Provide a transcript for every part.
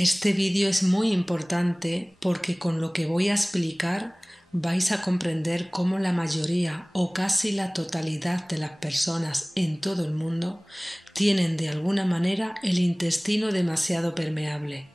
Este vídeo es muy importante porque con lo que voy a explicar vais a comprender cómo la mayoría o casi la totalidad de las personas en todo el mundo tienen de alguna manera el intestino demasiado permeable.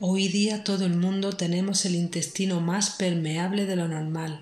Hoy día todo el mundo tenemos el intestino más permeable de lo normal,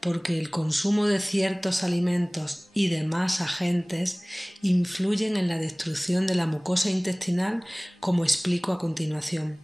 porque el consumo de ciertos alimentos y demás agentes influyen en la destrucción de la mucosa intestinal, como explico a continuación.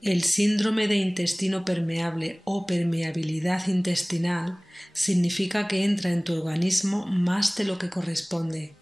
El síndrome de intestino permeable o permeabilidad intestinal significa que entra en tu organismo más de lo que corresponde.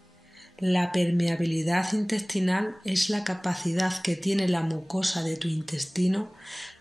La permeabilidad intestinal es la capacidad que tiene la mucosa de tu intestino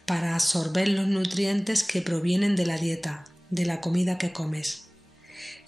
para absorber los nutrientes que provienen de la dieta, de la comida que comes.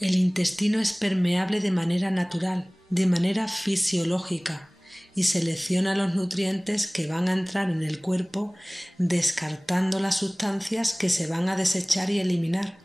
El intestino es permeable de manera natural, de manera fisiológica, y selecciona los nutrientes que van a entrar en el cuerpo descartando las sustancias que se van a desechar y eliminar.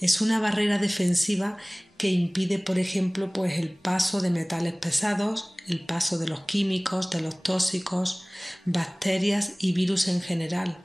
Es una barrera defensiva que impide, por ejemplo, pues el paso de metales pesados, el paso de los químicos, de los tóxicos, bacterias y virus en general.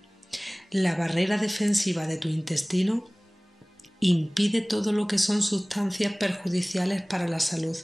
La barrera defensiva de tu intestino impide todo lo que son sustancias perjudiciales para la salud.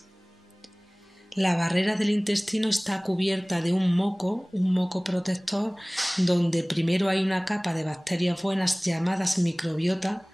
La barrera del intestino está cubierta de un moco, un moco protector, donde primero hay una capa de bacterias buenas llamadas microbiota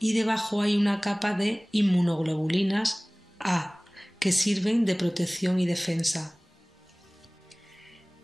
y debajo hay una capa de inmunoglobulinas A, que sirven de protección y defensa.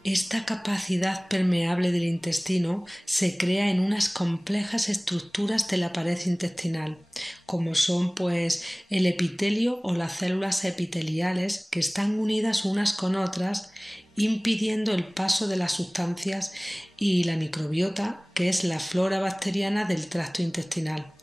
Esta capacidad permeable del intestino se crea en unas complejas estructuras de la pared intestinal, como son pues el epitelio o las células epiteliales que están unidas unas con otras, impidiendo el paso de las sustancias y la microbiota, que es la flora bacteriana del tracto intestinal,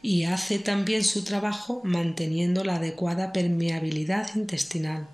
y hace también su trabajo manteniendo la adecuada permeabilidad intestinal.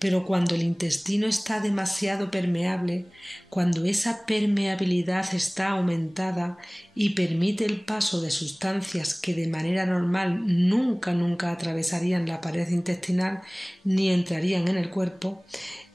Pero cuando el intestino está demasiado permeable, cuando esa permeabilidad está aumentada y permite el paso de sustancias que de manera normal nunca, nunca atravesarían la pared intestinal ni entrarían en el cuerpo,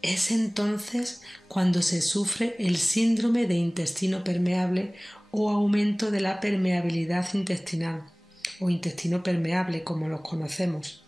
es entonces cuando se sufre el síndrome de intestino permeable o aumento de la permeabilidad intestinal o intestino permeable como los conocemos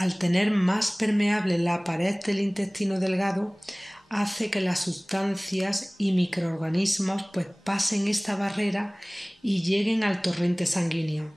al tener más permeable la pared del intestino delgado, hace que las sustancias y microorganismos pues pasen esta barrera y lleguen al torrente sanguíneo.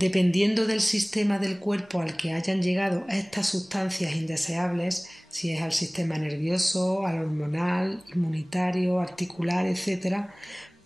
Dependiendo del sistema del cuerpo al que hayan llegado estas sustancias indeseables, si es al sistema nervioso, al hormonal, inmunitario, articular, etc.,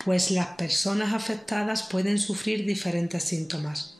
pues las personas afectadas pueden sufrir diferentes síntomas.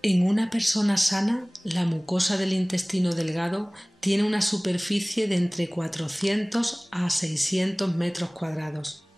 En una persona sana, la mucosa del intestino delgado tiene una superficie de entre 400 a 600 metros cuadrados.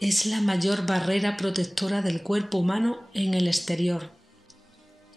Es la mayor barrera protectora del cuerpo humano en el exterior,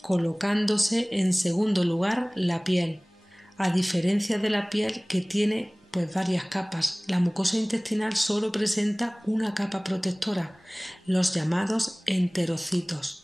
colocándose en segundo lugar la piel, a diferencia de la piel que tiene pues varias capas. La mucosa intestinal solo presenta una capa protectora, los llamados enterocitos.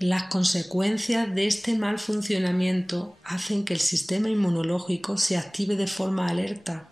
Las consecuencias de este mal funcionamiento hacen que el sistema inmunológico se active de forma alerta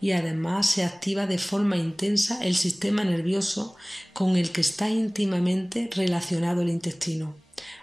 y además se activa de forma intensa el sistema nervioso con el que está íntimamente relacionado el intestino,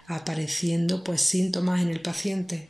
apareciendo pues síntomas en el paciente.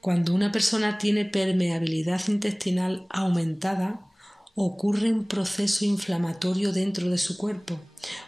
Cuando una persona tiene permeabilidad intestinal aumentada, ocurre un proceso inflamatorio dentro de su cuerpo,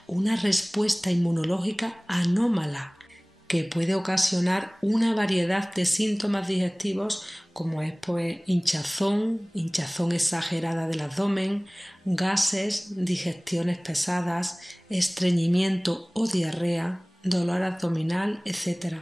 una respuesta inmunológica anómala que puede ocasionar una variedad de síntomas digestivos como es pues hinchazón, hinchazón exagerada del abdomen, gases, digestiones pesadas, estreñimiento o diarrea, dolor abdominal, etc.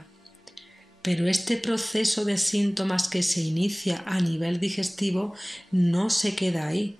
Pero este proceso de síntomas que se inicia a nivel digestivo no se queda ahí,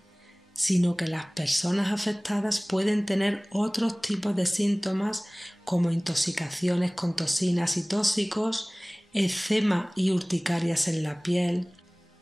sino que las personas afectadas pueden tener otros tipos de síntomas como intoxicaciones con toxinas y tóxicos, eczema y urticarias en la piel,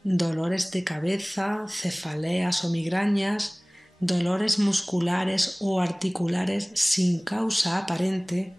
dolores de cabeza, cefaleas o migrañas, dolores musculares o articulares sin causa aparente,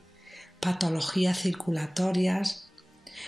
patologías circulatorias,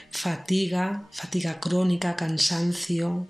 fatiga, fatiga crónica, cansancio,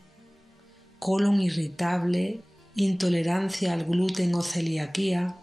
colon irritable, intolerancia al gluten o celiaquía,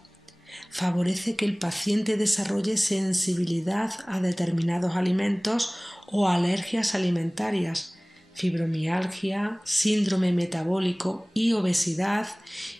favorece que el paciente desarrolle sensibilidad a determinados alimentos o alergias alimentarias, fibromialgia, síndrome metabólico y obesidad,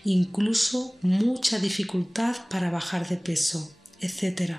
incluso mucha dificultad para bajar de peso, etc.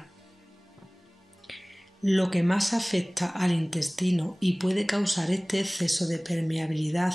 Lo que más afecta al intestino y puede causar este exceso de permeabilidad,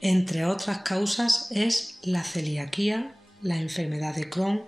entre otras causas, es la celiaquía, la enfermedad de Crohn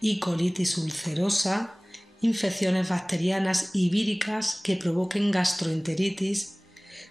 y colitis ulcerosa, infecciones bacterianas y víricas que provoquen gastroenteritis.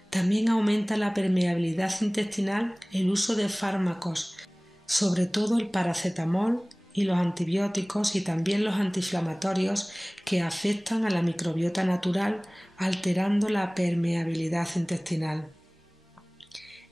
También aumenta la permeabilidad intestinal el uso de fármacos, sobre todo el paracetamol y los antibióticos y también los antiinflamatorios que afectan a la microbiota natural alterando la permeabilidad intestinal.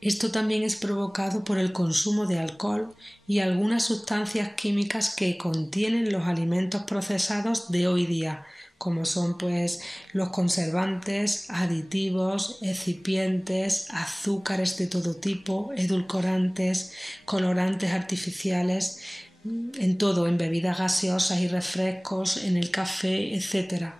Esto también es provocado por el consumo de alcohol y algunas sustancias químicas que contienen los alimentos procesados de hoy día, como son pues los conservantes, aditivos, excipientes, azúcares de todo tipo, edulcorantes, colorantes artificiales en todo, en bebidas gaseosas y refrescos, en el café, etc.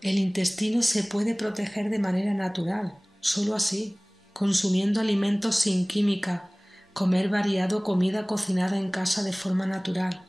El intestino se puede proteger de manera natural, solo así, consumiendo alimentos sin química, comer variado comida cocinada en casa de forma natural,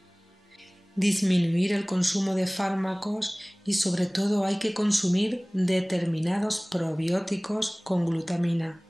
disminuir el consumo de fármacos y sobre todo hay que consumir determinados probióticos con glutamina.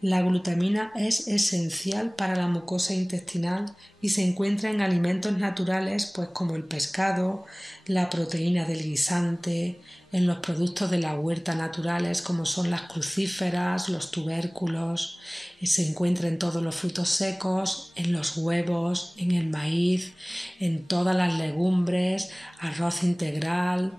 La glutamina es esencial para la mucosa intestinal y se encuentra en alimentos naturales pues como el pescado, la proteína del guisante, en los productos de la huerta naturales como son las crucíferas, los tubérculos, se encuentra en todos los frutos secos, en los huevos, en el maíz, en todas las legumbres, arroz integral,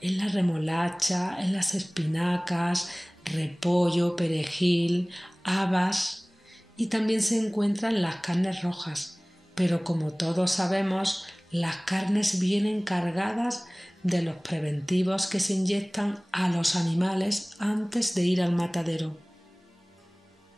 en la remolacha, en las espinacas, repollo, perejil, habas y también se encuentran las carnes rojas. Pero como todos sabemos, las carnes vienen cargadas de los preventivos que se inyectan a los animales antes de ir al matadero.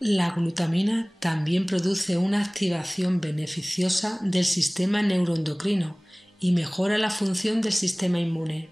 La glutamina también produce una activación beneficiosa del sistema neuroendocrino y mejora la función del sistema inmune.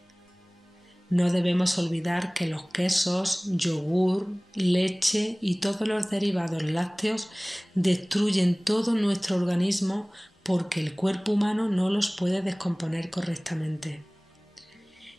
No debemos olvidar que los quesos, yogur, leche y todos los derivados lácteos destruyen todo nuestro organismo porque el cuerpo humano no los puede descomponer correctamente.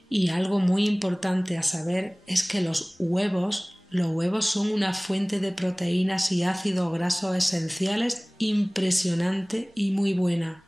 Y algo muy importante a saber es que los huevos, los huevos son una fuente de proteínas y ácidos grasos esenciales impresionante y muy buena.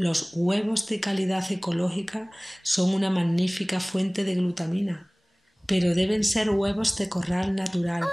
Los huevos de calidad ecológica son una magnífica fuente de glutamina, pero deben ser huevos de corral natural,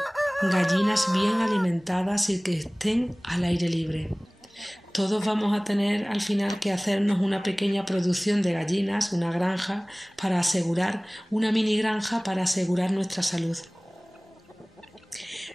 gallinas bien alimentadas y que estén al aire libre. Todos vamos a tener al final que hacernos una pequeña producción de gallinas, una granja, para asegurar, una mini granja para asegurar nuestra salud.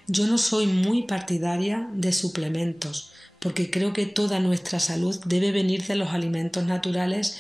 Yo no soy muy partidaria de suplementos, porque creo que toda nuestra salud debe venir de los alimentos naturales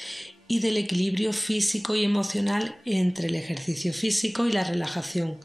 y del equilibrio físico y emocional entre el ejercicio físico y la relajación,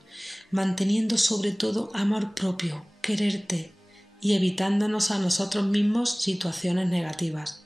manteniendo sobre todo amor propio, quererte y evitándonos a nosotros mismos situaciones negativas.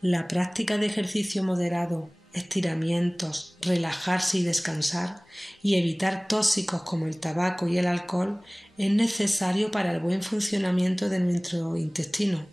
La práctica de ejercicio moderado, estiramientos, relajarse y descansar y evitar tóxicos como el tabaco y el alcohol es necesario para el buen funcionamiento de nuestro intestino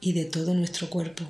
y de todo nuestro cuerpo.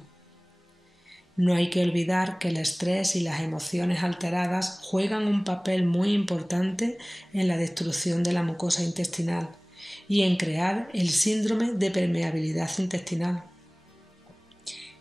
No hay que olvidar que el estrés y las emociones alteradas juegan un papel muy importante en la destrucción de la mucosa intestinal y en crear el síndrome de permeabilidad intestinal.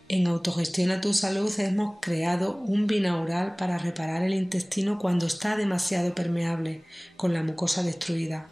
En Autogestiona tu Salud hemos creado un binaural para reparar el intestino cuando está demasiado permeable, con la mucosa destruida.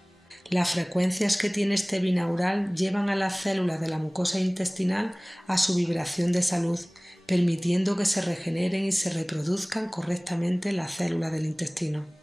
Las frecuencias que tiene este binaural llevan a las células de la mucosa intestinal a su vibración de salud, permitiendo que se regeneren y se reproduzcan correctamente las células del intestino.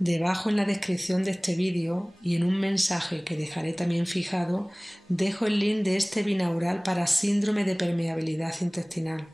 Debajo en la descripción de este vídeo y en un mensaje que dejaré también fijado, dejo el link de este binaural para síndrome de permeabilidad intestinal.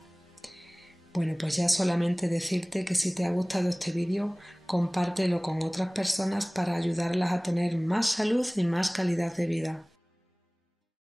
Bueno, pues ya solamente decirte que si te ha gustado este vídeo, compártelo con otras personas para ayudarlas a tener más salud y más calidad de vida.